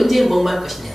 언제 뭐할 것이냐.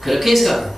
그렇게 해석합니다.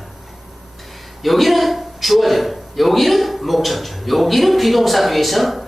여기는 주어절, 여기는 목적절, 여기는 비동사 뒤에서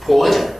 보어절.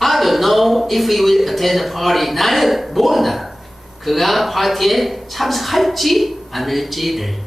I don't know if he will attend the party. 나는 모른다. 그가 파티에 참석할지 않을지를.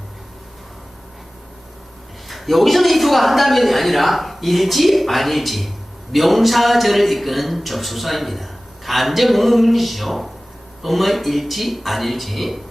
여기서는 if가 한다면이 아니라 일지 아닐지 명사절을 이끄는 접수사입니다. 간접 목문이죠. 뭐일지 아닐지.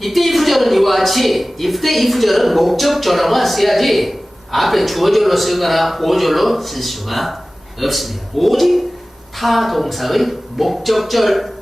이때 if절은 이와 같이 이때 if절은 목적절로만 써야지 앞에 주어절로 쓰거나 보절로 쓸 수가 없습니다. 오직 타 동사의 목적절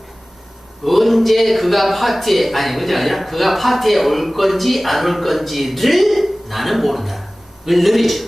언제 그가 파티에 아니 그게 아니라 그가 파티에 올 건지 안 올 건지를 나는 모른다. 을 느리죠.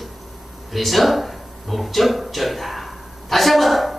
그래서 목적절이다. 다시 한번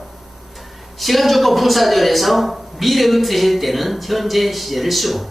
시간 조건 부사절에서 미래의 뜻일 때는 현재 시제를 쓰고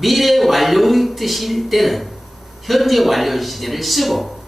미래 완료의 뜻일 때는 현재 완료 시제를 쓰고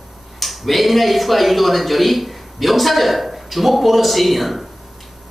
when이나 if가 유도하는 절이 명사절 주목보로 쓰이면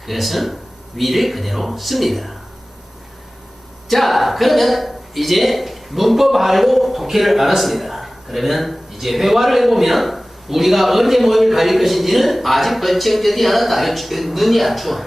그것은 위를 그대로 씁니다. 자 그러면 이제 문법 알고 독해를 알았습니다. 그러면 이제 회화를 해보면 우리가 언제 모임을 가질 것인지는 아직 결정되지 않았다. 눈이 안 추워.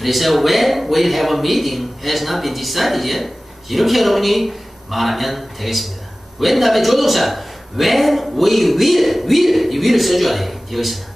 그래서 when we'll have a meeting has not been decided yet. 이렇게 여러분이 말하면 되겠습니다. when 다음에 조동사 when we will will 이 will을 써줘야 돼요. 여기서는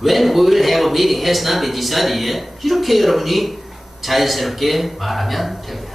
when we will have a meeting has not been decided yet. 이렇게 여러분이 자연스럽게 말하면 됩니다.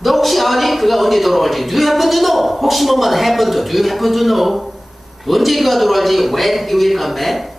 너 혹시 아니? 그가 언제 돌아올지? Do you happen to know? 혹시 뭐만 happen to? Do you happen to know? 언제 그가 돌아올지? When he will come back?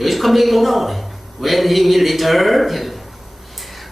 여기서 컴백이 또 나오네. When he will return? 해도 돼.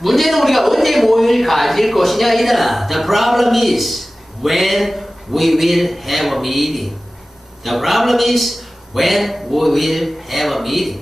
문제는 우리가 언제 모임을 가질 것이냐이다. The problem is when we will have a meeting. The problem is when we will have a meeting.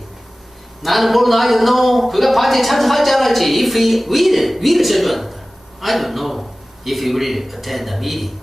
나는 모르나 I don't know. 그가 파티에 참석할지 안 할지. If he will, will을 써줘야 한다. I don't know if he will attend the meeting.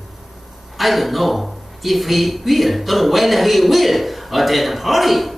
I don't know if he will 또는 when he will attend the party.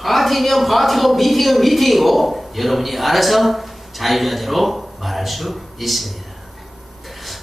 파티면 파티고 미팅은 미팅이고 여러분이 알아서 자유자재로 말할 수 있습니다.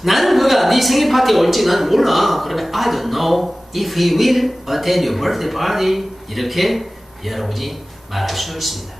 나는 그가 네 생일 파티에 올지 난 몰라. 그러면 I don't know if he will attend your birthday party. 이렇게 여러분이 말할 수 있습니다.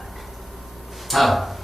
다음.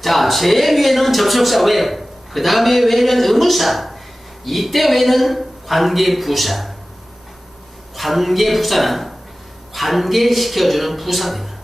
자, 제일 위에는 접속사 왜, 그 다음에 왜는 의문사, 이때 왜는 관계부사. 관계부사는 관계시켜주는 부사입니다.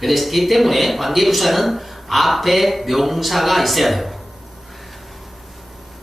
그렇기 때문에 관계부사는 앞에 명사가 있어야 돼요.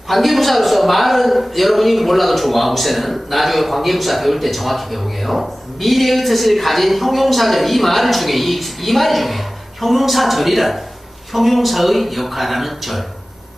관계부사로서 말은 여러분이 몰라도 좋아, 우선은. 나중에 관계부사 배울 때 정확히 배우게요. 미래의 뜻을 가진 형용사절, 이말 중에, 이, 이 말이 중요해요. 형용사절이란 형용사의 역할하는 절.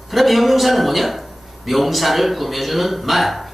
그럼 형용사는 뭐냐? 명사를 꾸며주는 말.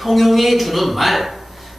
형용해 주는 말.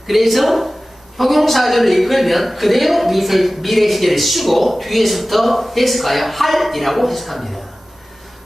그래서 형용사절을 이끌면 그대로 미래 시제를 쓰고 뒤에서부터 해석하여 할이라고 해석합니다.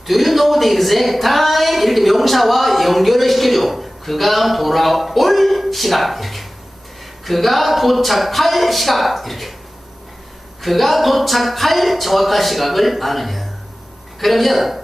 Do you know the exact time? 이렇게 명사와 연결을 시켜줘. 그가 돌아올 시각 이렇게. 그가 도착할 시각 이렇게. 그가 도착할 정확한 시각을 아느냐. 그러면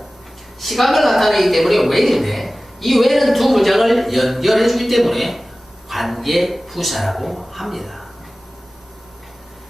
시각을 나타내기 때문에 when인데 이 when은 두 문장을 연결해 주기 때문에 관계 부사라고 합니다.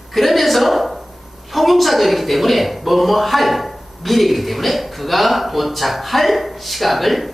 그러면서 형용사들이기 때문에 뭐뭐 할 미래이기 때문에 그가 도착할 시각을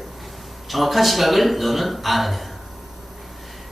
정확한 시각을 너는 아느냐.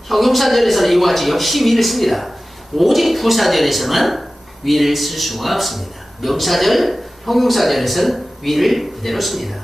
형용사절에서는 이와 같이 역시 위를 씁니다. 오직 부사절에서만 위를 쓸 수가 없습니다. 명사절, 형용사절에서는 위를 그대로 씁니다.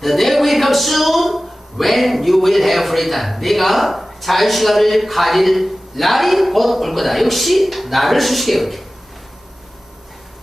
The day will come soon when you will have free time. 내가 자유시간을 가질 날이 곧 올 거다. 역시 나를 수식해 이렇게.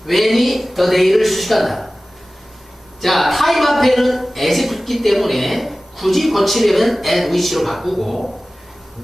when이 the day를 수식한다. 자, 타임 앞에는 at이 붙기 때문에 굳이 고치려면 at which로 바꾸고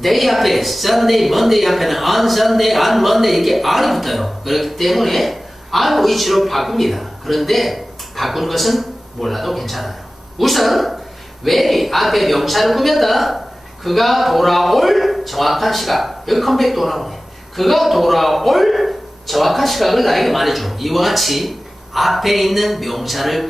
day 앞에 Sunday, Monday 앞에는 on Sunday, on Monday 이렇게 on이 붙어요. 그렇기 때문에 on which로 바꿉니다. 그런데 바꾸는 것은 몰라도 괜찮아요. 우선 when이 앞에 명사를 꾸몄다. 그가 돌아올 정확한 시각. 여기 컴백도 나오네. 그가 돌아올 정확한 시각을 나에게 말해줘. 이와 같이 앞에 있는 명사를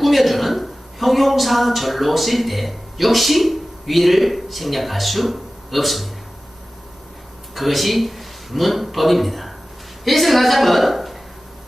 꾸며주는 형용사절로 쓸 때 역시 위를 생략할 수 없습니다. 그것이 문법입니다. 해석하자면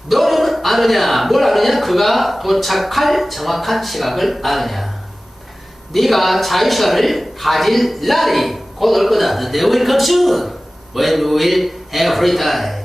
너는 아느냐 뭘 아느냐 그가 도착할 정확한 시각을 아느냐 네가 자유시간을 가질 날이 곧 올 거다 The day will come soon when you will have free time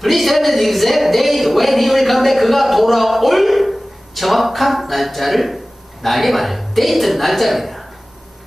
Please tell me the exact date when he will come back 그가 돌아올 정확한 날짜를 나에게 말해요 데이트는 날짜입니다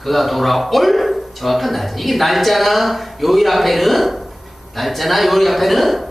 그가 돌아올 정확한 날짜 이게 날짜나 요일 앞에는 날짜나 요일 앞에는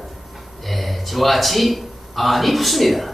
예, 저와 같이 안이 붙습니다.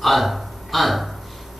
안, 안.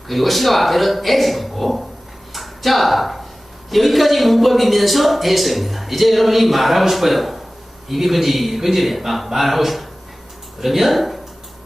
그리고 시각 앞에는 as 붙고. 자, 여기까지 문법이면서 해석입니다. 이제 여러분이 말하고 싶어요. 입이 건지, 건지네. 막 말하고 싶어. 그러면,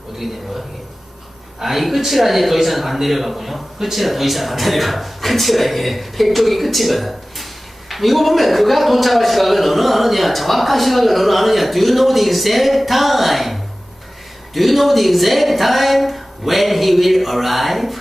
어떻게 되는 거야, 이게? 아, 이 끝이라 이제 더 이상 안 내려가군요. 끝이라 더 이상 안 내려가. 끝이라 이게, 팩쪽이 끝이거든. 이거 보면 그가 도착할 시각을 너는 아느냐, 정확한 시각을 너는 아느냐. Do you know the exact time? Do you know the exact time when he will arrive?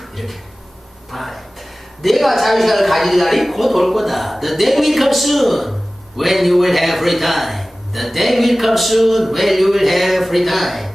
내가 자유시간을 가질 날이 곧 올 거다. The day will come soon when you will have free time. The day will come soon when you will have free time.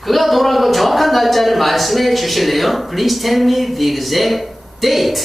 그가 돌아올 정확한 날짜를 말씀해 주실래요? Please tell me the exact date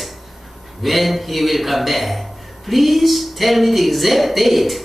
when he will come back. Please tell me the exact date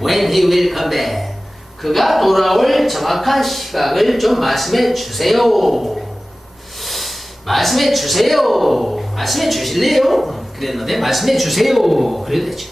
when he will come back. 그가 돌아올 정확한 시각을 좀 말씀해 주세요. 말씀해 주세요. 말씀해 주실래요? 그랬는데 말씀해 주세요. 그래도 되죠.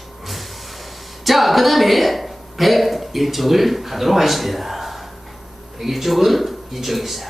자, 그 다음에 101쪽을 가도록 하겠습니다. 101쪽은 이쪽에 있어요.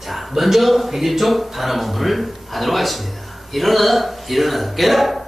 자, 먼저 101쪽 단어 공부를 하도록 하겠습니다. 일어나, 일어나, up.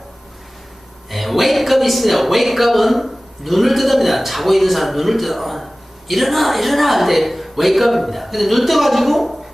네, wake up 있습니다. wake up은 눈을 뜯습니다. 자고 있는 사람 눈을. 어, 일어나, 일어나 할 때 up입니다. 근데 눈 떠가지고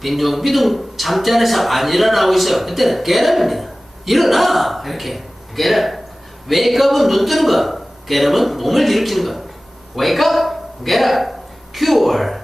빈둥비둥 잠자리에서 안 일어나고 있어요. 그때는 up입니다. 일어나! 이렇게. wake up은 눈 뜨는 거. up은 몸을 일으키는 거. wake up, get up. cure.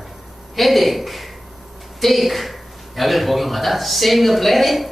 약을 복용하다. save the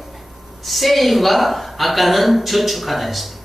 save가 아까는 저축하다 했습니다.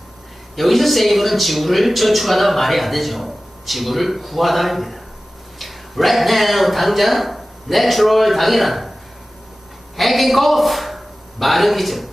여기서 save는 지구를 저축하다 말이 안 되죠. 지구를 구하다입니다. Right now, 당장, natural, 당연한, hacking cough, 마른 기침,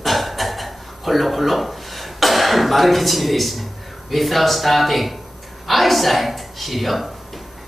콜록콜록, 마른 기침이 되어 있습니다. Without stopping, eyesight, 시력,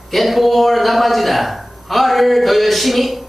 get more, 나빠지다, harder, 더 열심히,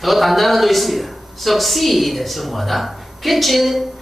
더 단단한 도 있습니다. succeed, 성공하다, kitchen,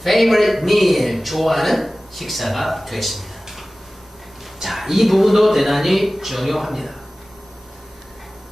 favorite meal, 좋아하는 식사가 되겠습니다. 자, 이 부분도 대단히 중요합니다.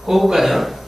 고급과정.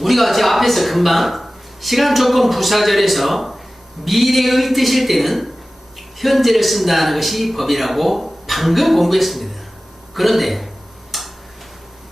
우리가 제 앞에서 금방 시간 조건 부사절에서 미래의 뜻일 때는 현재를 쓴다는 것이 법이라고 방금 공부했습니다. 그런데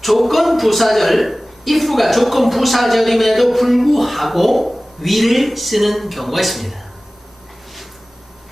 조건 부사절 if가 조건 부사절임에도 불구하고 위를 쓰는 경우가 있습니다.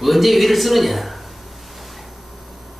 언제 위를 쓰느냐?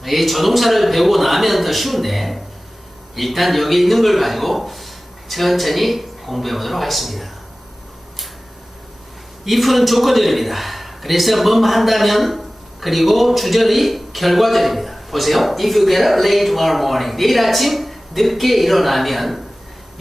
이 조동사를 배우고 나면 더 쉬운데 일단 여기 있는 걸 가지고 천천히 공부해 보도록 하겠습니다. if는 조건절입니다. 그래서 뭐 한다면 그리고 주절이 결과절입니다. 보세요. If you get up late tomorrow morning, 내일 아침 늦게 일어나면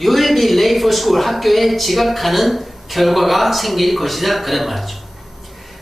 You will be late for school. 학교에 지각하는 결과가 생길 것이다. 그런 말이죠.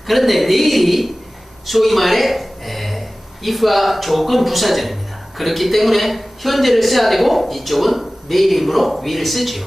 그런데 내일이 소위 말해 에, if가 조건 부사절입니다. 그렇기 때문에 현재를 써야 되고 이쪽은 내일이므로 위를 쓰지요.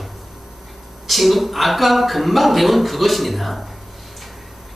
지금 아까 금방 배운 그것입니다.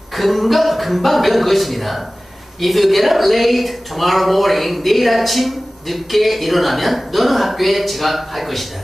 금방 금방 배운 그것입니다. If you get up late tomorrow morning, 내일 아침 늦게 일어나면 너는 학교에 지각할 것이다.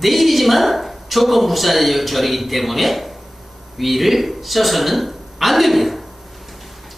내일이지만 조건 부사절이기 때문에 위를 써서는 안 됩니다.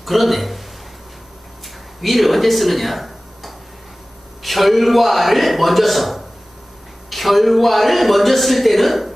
그런데 위를 언제 쓰느냐? 결과를 먼저 써. 결과를 먼저 쓸 때는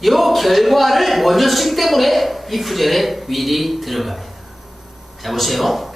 이 결과를 먼저 쓰기 때문에 if절에 will이 들어갑니다. 자 보세요.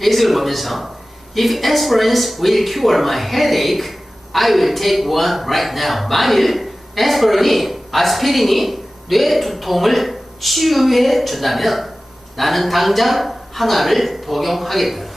예식을 보면서 If aspirins will cure my headache, I will take one right now. 만일 에스피린이 아스피린이 뇌 두통을 치유해 준다면 나는 당장 하나를 복용하겠다.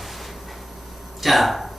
자,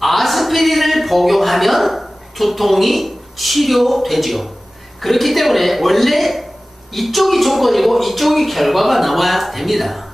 아스피린을 복용하면 두통이 치료되지요. 그렇기 때문에 원래 이쪽이 조건이고 이쪽이 결과가 나와야 됩니다.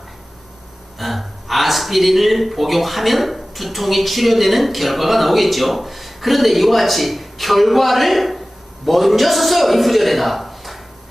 아, 아스피린을 복용하면 두통이 치료되는 결과가 나오겠죠. 그런데 이와 같이 결과를 먼저 썼어요. 이 구절에다.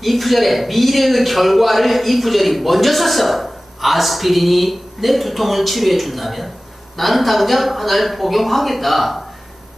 이 구절에 미래의 결과를 이 구절이 먼저 썼어. 아스피린이 내 두통을 치료해 준다면 나는 당장 하나를 복용하겠다.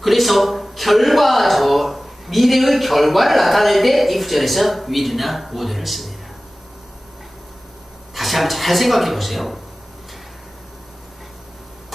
그래서 결과 저 미래의 결과를 나타낼 때 이 구절에서 will이나 would를 씁니다. 다시 한번 잘 생각해 보세요.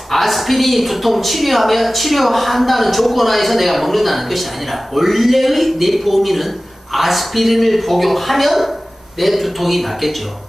아스피린이 두통 치료하며 치료한다는 조건 하에서 내가 먹는다는 것이 아니라 원래의 내 범위는 아스피린을 복용하면 내 두통이 낫겠죠.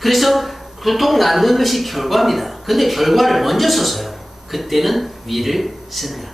그래서 두통 낫는 것이 결과입니다. 근데 결과를 먼저 썼어요. 그때는 위를 쓴다.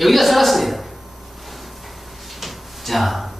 여기가 써놨습니다. 자,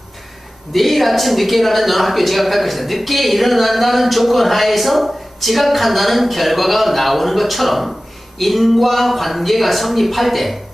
내일 아침 늦게 일어나면 너는 학교에 지각할 것이다. 늦게 일어난다는 조건 하에서 지각한다는 결과가 나오는 것처럼 인과 관계가 성립할 때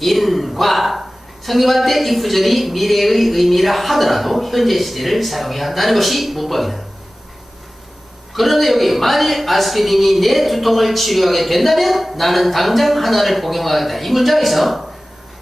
인과 성립할 때 이 구절이 미래의 의미라 하더라도 현재 시제를 사용해야 한다는 것이 문법이다. 그런데 여기 만일 아스피린이 내 두통을 치료하게 된다면 나는 당장 하나를 복용하겠다. 이 문장에서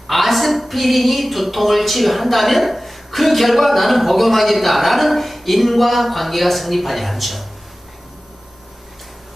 아스피린이 두통을 치료한다면 그 결과 나는 복용하겠다라는 인과관계가 성립하지 않죠.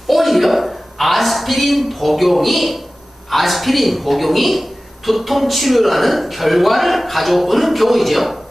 오히려 아스피린 복용이 아스피린 복용이 두통 치료라는 결과를 가져오는 경우이죠.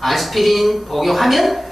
아스피린 복용하면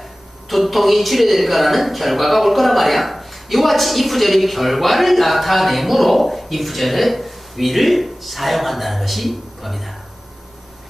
두통이 치료될 거라는 결과가 올 거란 말이야. 이와 같이 이 구절이 결과를 나타내므로 이 구절의 위를 사용한다는 것이 법이다.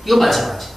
이거 마찬가지.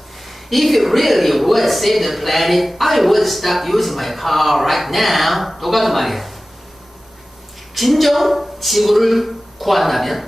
If it really would save the planet, I would stop using my car right now. 똑같은 말이야. 진정 지구를 구한다면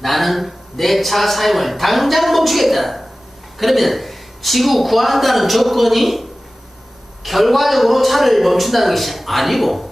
나는 내 차 사용을 당장 멈추겠다. 그러면 지구 구한다는 조건이 결과적으로 차를 멈춘다는 것이 아니고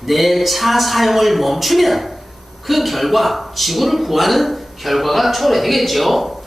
내 차 사용을 멈추면 그 결과 지구를 구하는 결과가 초래되겠죠.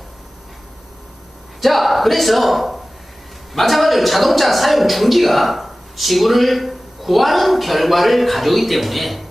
자, 그래서 마찬가지로 자동차 사용 중지가 지구를 구하는 결과를 가져오기 때문에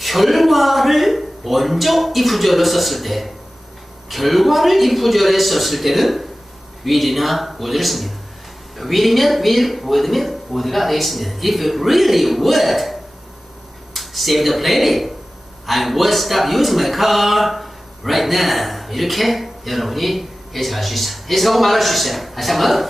결과를 먼저 이 구절을 썼을 때 결과를 이 구절에 썼을 때는 will이나 would를 씁니다. Will이면 will, would면 would가 되겠습니다. If it really would save the planet, I would stop using my car right now. 이렇게 여러분이 해석할 수 있어요. 해석하고 말할 수 있어요. 다시 한번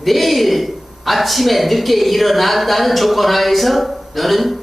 내일 아침에 늦게 일어난다는 조건 하에서 너는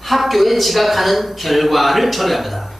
학교에 지각하는 결과를 초래합니다.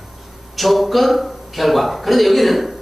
조건, 결과. 그런데 여기는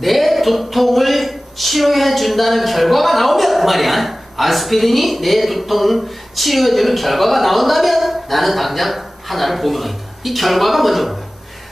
내 두통을 치료해 준다는 결과가 나오면 그 말이야. 아스피린이 내 두통 치료해 주는 결과가 나온다면 나는 당장 하나를 복용하겠다. 이 결과가 먼저 뭐야.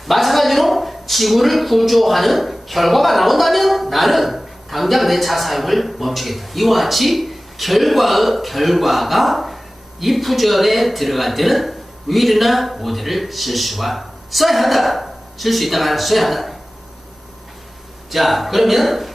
마찬가지로 지구를 구조하는 결과가 나온다면 나는 당장 내 차 사용을 멈추겠다. 이와 같이 결과, 결과가 이 구절에 들어갈 때는 will이나 would를 쓸 수가 써야 한다. 쓸 수 있다가 써야 한다. 자, 그러면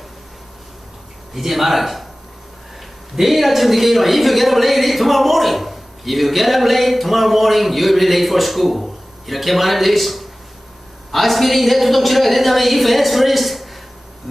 이제 말하기. 내일 아침 늦게 일어나. If you get up late tomorrow morning. If you get up late tomorrow morning, you'll be late for school. 이렇게 말하면 되겠습니다. 아스피린이 내 두통 치료가 된다면 if aspirins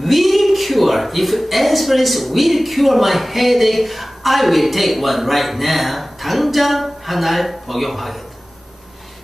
will cure, if aspirins will cure my headache, I will take one right now. 당장 하나를 복용하겠다.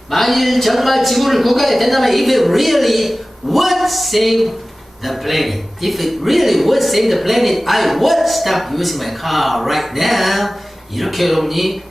만일 정말 지구를 구하게 된다면 if it really would save the planet, if it really would save the planet, I would stop using my car right now. 이렇게 여러분이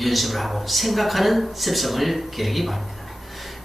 연습을 하고 생각하는 습성을 기르기 바랍니다.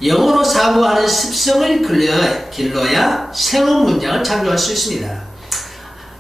영어로 사고하는 습성을 길러야, 길러야 새로운 문장을 창조할 수 있습니다.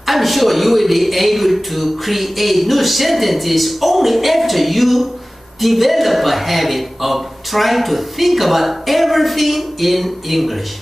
I'm sure you will be able to create new sentences only after you develop a habit of trying to think about everything in English.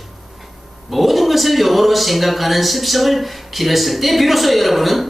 모든 것을 영어로 생각하는 습성을 기르었을 때 비로소 여러분은